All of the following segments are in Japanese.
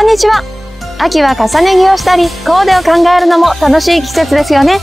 こんにちは。秋は重ね着をしたり、コーデを考えるのも楽しい季節ですよね。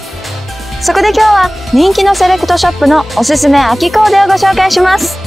そこで今日は人気のセレクトショップのおすすめ秋コーデをご紹介します。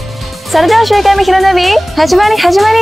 それでは週刊目ひろナビ、始まり始まり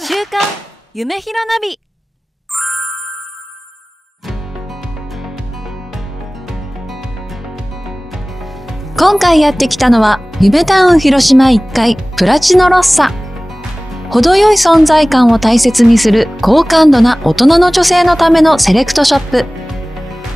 週刊夢ひろナビ今回やってきたのは、夢タウン広島1階プラチノロッサ。程よい存在感を大切にする高感度な大人の女性のためのセレクトショップ。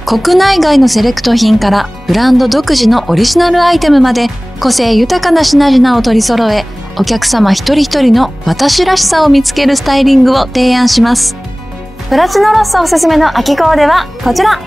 国内外のセレクト品からブランド独自のオリジナルアイテムまで個性豊かな品々を取り揃え、お客様一人一人の私らしさを見つけるスタイリングを提案します。プラチノロッサおすすめの秋コーデはこちら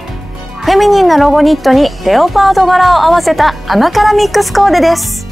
フェミニンなロゴニットにレオパード柄を合わせた甘辛ミックスコーデです。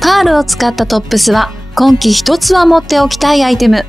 パールを使ったトップスは今季一つは持っておきたいアイテム。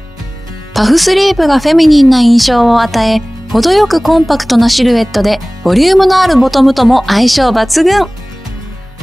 パフスリーブがフェミニンな印象を与え、程よくコンパクトなシルエットでボリュームのあるボトムとも相性抜群。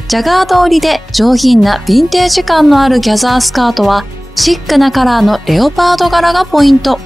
ジャガー通りで上品なヴィンテージ感のあるギャザースカートはシックなカラーのレオパード柄がポイント。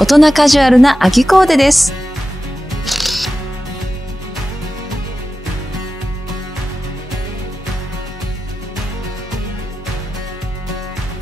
大人カジュアルな秋コーデです。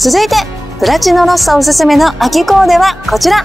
続いて、プラチノロッサおすすめの秋コーデはこちら。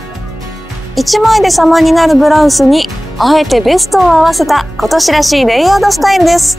1枚で様になるブラウスに、あえてベストを合わせた今年らしいレイヤードスタイルです。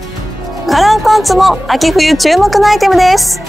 カラーパンツも秋冬注目のアイテムです。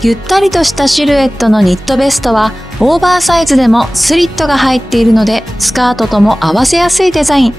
ゆったりとしたシルエットのニットベストは、オーバーサイズでもスリットが入っているので、スカートとも合わせやすいデザイン。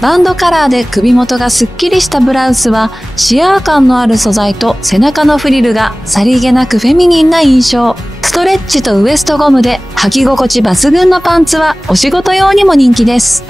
バンドカラーで首元がすっきりしたブラウスはシアー感のある素材と背中のフリルがさりげなくフェミニンな印象。ストレッチとウエストゴムで履き心地抜群のパンツはお仕事用にも人気です。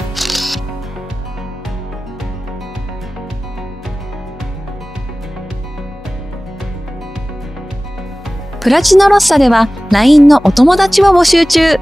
プラチノロッサでは LINE のお友達を募集中。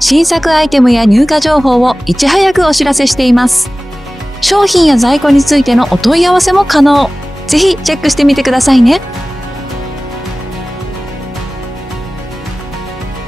新作アイテムや入荷情報をいち早くお知らせしています。商品や在庫についてのお問い合わせも可能。ぜひチェックしてみてくださいね。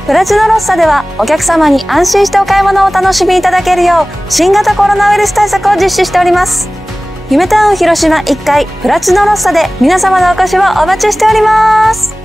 プラチナロッサではお客様に安心してお買い物をお楽しみいただけるよう新型コロナウイルス対策を実施しております。夢タウン広島1階プラチナロッサで皆様のお越しをお待ちしております。